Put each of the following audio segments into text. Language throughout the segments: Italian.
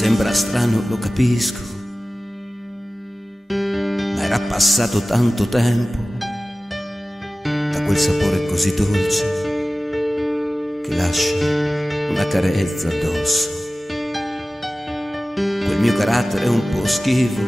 Sembra strano, lo capisco, ma era passato tanto tempo da quel sapore così dolce che lascia una carezza addosso. Quel mio carattere è un po' schivo,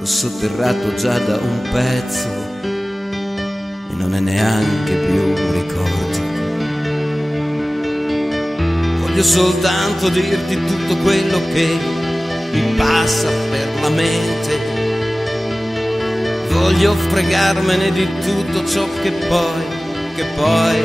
l'ho sotterrato già da un pezzo e non è neanche più voglio soltanto dirti tutto quello che mi passa per la mente. Voglio fregarmene di tutto ciò che poi, che poi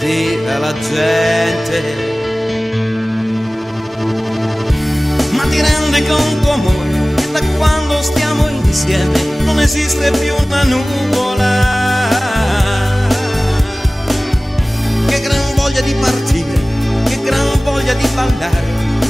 dirà la gente. Ma ti rendi conto amore che da quando stiamo insieme non esiste più una nuvola.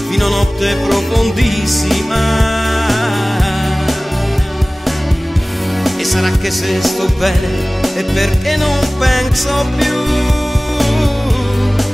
Fino a notte profondissima. E sarà che se sto bene è perché non penso più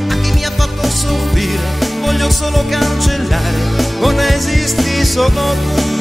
a chi mi ha fatto soffrire, voglio solo cancellare, non esisti solo tu.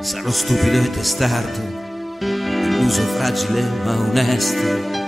Sarò stupido e testardo, illuso, fragile ma onesto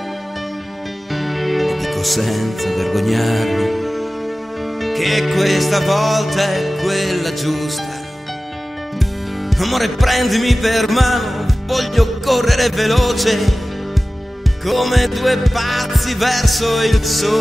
senza vergognarmi che questa volta è quella giusta. Amore, prendimi per mano, voglio correre veloce come due pazzi verso il sole.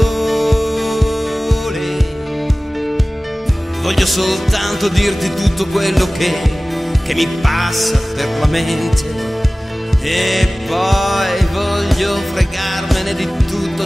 Voglio soltanto dirti tutto quello che, che mi passa per la mente e poi voglio fregarmene di tutto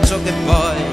ciò che poi,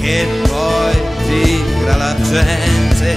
che poi tira la gente.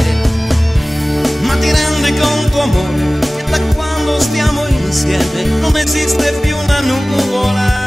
Ma ti rendi conto amore che da quando stiamo insieme non esiste più una nuvola.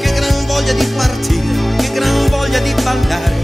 Che gran voglia di partire, che gran voglia di ballare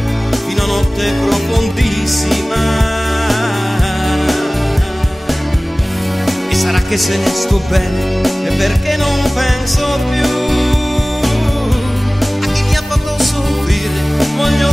fino a notte profondissima. sarà che se ne sto bene e perché non penso più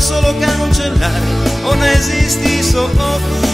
solo cancellare, non esisti solo tu.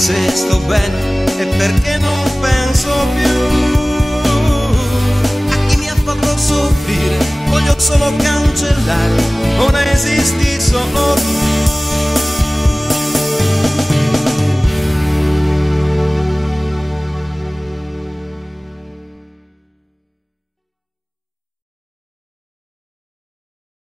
se sto bene e perché non penso più